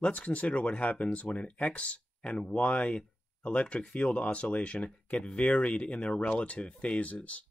Let's consider what happens when an X and Y electric field oscillation get varied in their relative phases.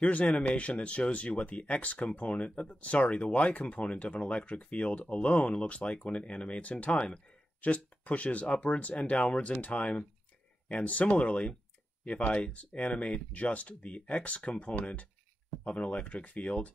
Here's an animation that shows you what the X component, uh, sorry, the Y component of an electric field alone looks like when it animates in time. Just pushes upwards and downwards in time. And similarly, if I animate just the X component of an electric field,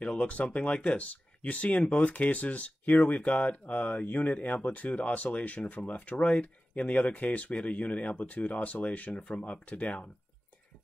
it'll look something like this. You see in both cases, here we've got a unit amplitude oscillation from left to right. In the other case, we had a unit amplitude oscillation from up to down.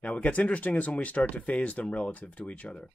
Now what gets interesting is when we start to phase them relative to each other.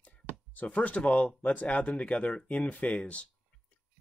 So first of all, let's add them together in phase.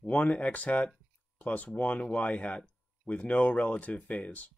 1 x hat plus 1 y hat with no relative phase.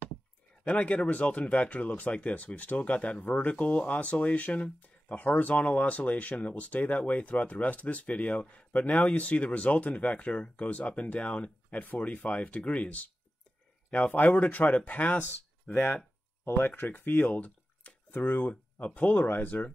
Then I get a resultant vector that looks like this. We've still got that vertical oscillation, the horizontal oscillation, and it will stay that way throughout the rest of this video. But now you see the resultant vector goes up and down at 45 degrees. Now, if I were to try to pass that electric field through a polarizer,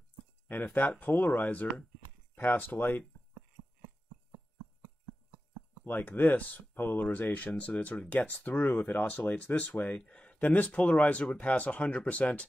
and if that polarizer passed light like this polarization, so that it sort of gets through if it oscillates this way, then this polarizer would pass 100%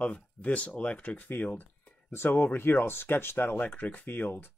of this electric field. And so over here, I'll sketch that electric field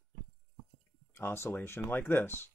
oscillation like this.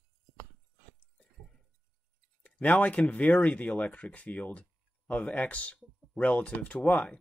Now I can vary the electric field of x relative to y.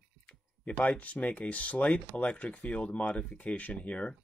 If I just make a slight electric field modification here,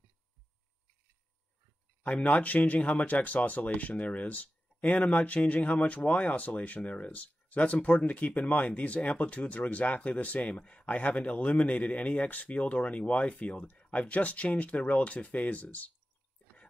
I'm not changing how much x oscillation there is, and I'm not changing how much y oscillation there is. So that's important to keep in mind. These amplitudes are exactly the same. I haven't eliminated any x field or any y field. I've just changed their relative phases.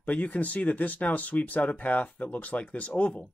But you can see that this now sweeps out a path that looks like this oval.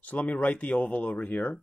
So let me write the oval over here.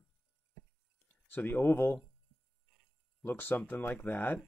So the oval looks something like that.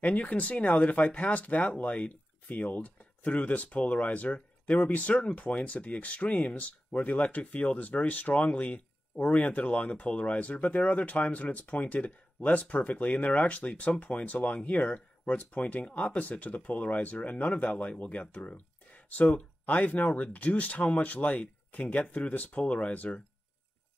And you can see now that if I passed that light field through this polarizer, there would be certain points at the extremes where the electric field is very strongly oriented along the polarizer, but there are other times when it's pointed less perfectly, and there are actually some points along here where it's pointing opposite to the polarizer, and none of that light will get through. So I've now reduced how much light can get through this polarizer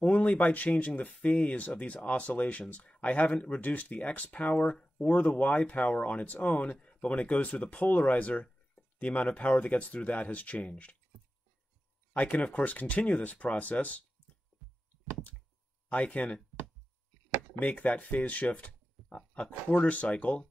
only by changing the phase of these oscillations. I haven't reduced the x power or the y power on its own, but when it goes through the polarizer, the amount of power that gets through that has changed. I can, of course, continue this process I can make that phase shift a quarter cycle.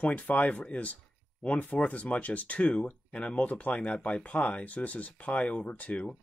0.5 is one fourth as much as 2, and I'm multiplying that by pi. So this is pi over 2.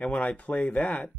And when I play that,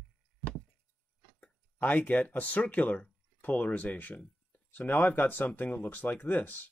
I get a circular polarization. So now I've got something that looks like this.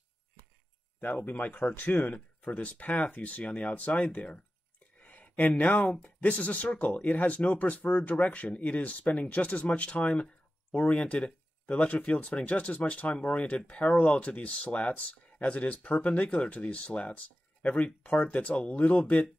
That will be my cartoon for this path you see on the outside there. And now this is a circle. It has no preferred direction. It is spending just as much time oriented, the electric field spending just as much time oriented parallel to these slats as it is perpendicular to these slats. Every part that's a little bit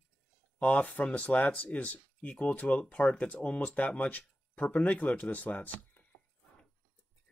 off from the slats is equal to a part that's almost that much perpendicular to the slats.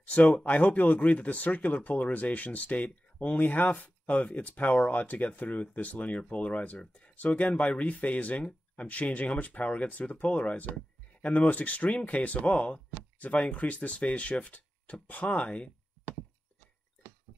So I hope you'll agree that the circular polarization state, only half of its power ought to get through this linear polarizer. So again, by rephasing, I'm changing how much power gets through the polarizer. And the most extreme case of all is if I increase this phase shift to pi,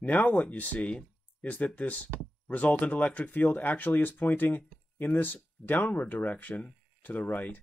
now what you see is that this resultant electric field actually is pointing in this downward direction to the right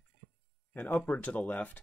and upward to the left.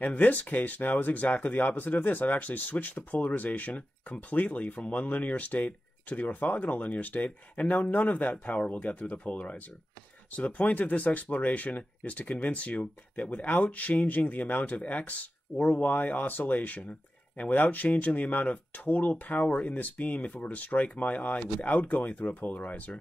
And this case now is exactly the opposite of this. I've actually switched the polarization completely from one linear state to the orthogonal linear state, and now none of that power will get through the polarizer. So the point of this exploration is to convince you that without changing the amount of x or y oscillation, and without changing the amount of total power in this beam if it were to strike my eye without going through a polarizer,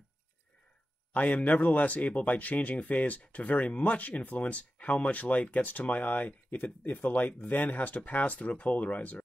I am nevertheless able by changing phase to very much influence how much light gets to my eye if, it, if the light then has to pass through a polarizer.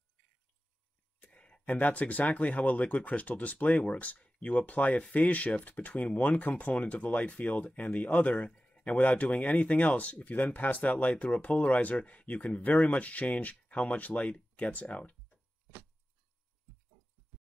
And that's exactly how a liquid crystal display works. You apply a phase shift between one component of the light field and the other, and without doing anything else, if you then pass that light through a polarizer, you can very much change how much light gets out.